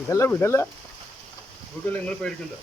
ഇതല്ല വിടല്ല വിടല്ല നിങ്ങൾ പേടിക്കണ്ട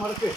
മറക്ക്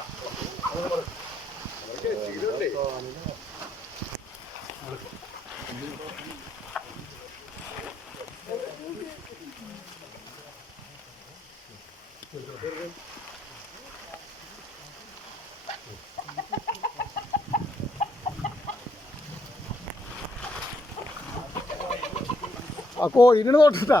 ആ കോഴിനെ നോട്ടിട്ടാ